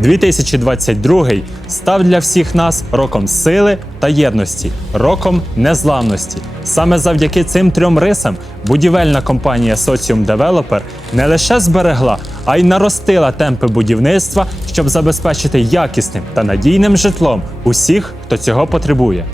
2022 став для всіх нас роком сили та єдності, роком незламності. Саме завдяки цим трьом рисам будівельна компанія Socium Developer не лише зберегла, а й наростила темпи будівництва, щоб забезпечити якісним та надійним житлом усіх, хто цього потребує.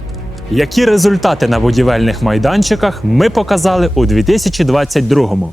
Які результати на будівельних майданчиках ми показали у 2022-му?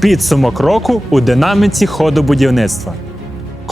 Підсумок року у динаміці ходу будівництва.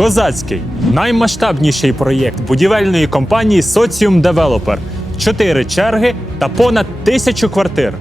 Козацький наймасштабніший проєкт будівельної компанії Socium Developer. Чотири черги та понад тисячу квартир.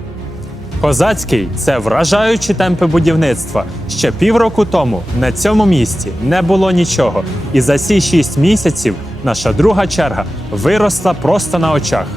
Козацький це вражаючі темпи будівництва. Ще півроку тому на цьому місці не було нічого. І за ці шість місяців наша друга черга виросла просто на очах.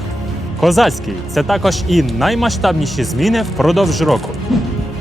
Козацький це також і наймасштабніші зміни впродовж року.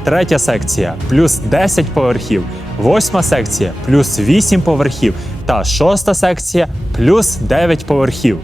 Третя секція плюс 10 поверхів, восьма секція плюс 8 поверхів та шоста секція плюс 9 поверхів.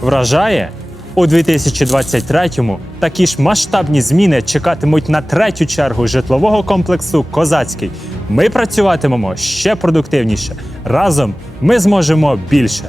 Вражає? У 2023-му такі ж масштабні зміни чекатимуть на третю чергу житлового комплексу Козацький. Ми працюватимемо ще продуктивніше. Разом ми зможемо більше.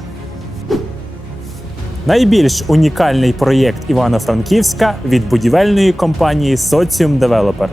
Найбільш унікальний проєкт Івано-Франківська від будівельної компанії Socium Developer.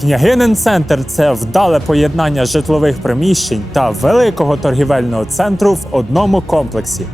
Княгинин центр це вдале поєднання житлових приміщень та великого торгівельного центру в одному комплексі.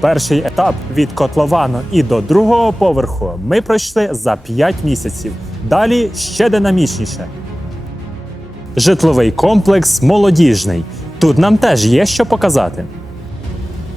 Перший етап від котловану і до другого поверху ми пройшли за 5 місяців. Далі ще динамічніше. Житловий комплекс молодіжний. Тут нам теж є що показати.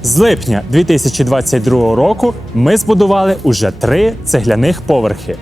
З липня 2022 року ми збудували уже три цегляних поверхи.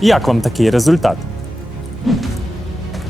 Як вам такий результат?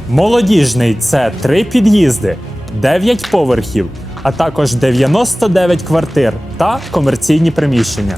Молодіжний це три під'їзди, 9 поверхів, а також 99 квартир та комерційні приміщення.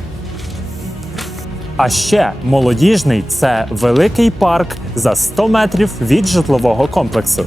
А ще молодіжний це великий парк за 100 метрів від житлового комплексу.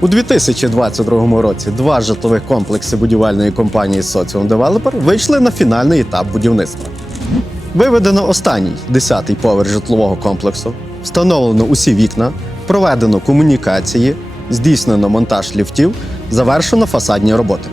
У 2022 році два житлових комплекси будівельної компанії Socium Developer вийшли на фінальний етап будівництва. Виведено останній 10-й поверх житлового комплексу, встановлено усі вікна, проведено комунікації, здійснено монтаж ліфтів, завершено фасадні роботи.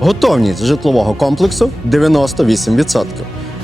Готовність житлового комплексу 98%.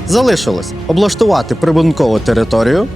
Залишилось облаштувати прибудинкову територію,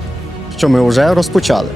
що ми вже розпочали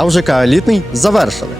а в ЖК завершили.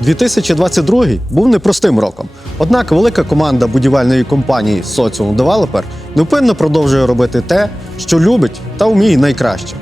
2022 був непростим роком. Однак велика команда будівельної компанії Socium Developer невпинно продовжує робити те, що любить та вміє найкраще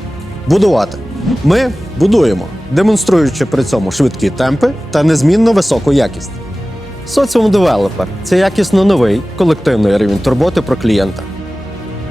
будувати. Ми будуємо, демонструючи при цьому швидкі темпи та незмінно високу якість. Socium Developer – це якісно новий колективний рівень турботи про клієнта.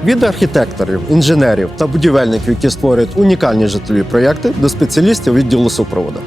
Від архітекторів, інженерів та будівельників, які створюють унікальні житлові проєкти, до спеціалістів відділу супроводу.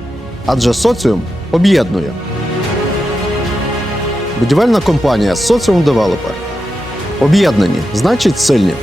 Адже соціум об'єднує. Будівельна компанія Соціум Девелопер. Об'єднані значить сильні.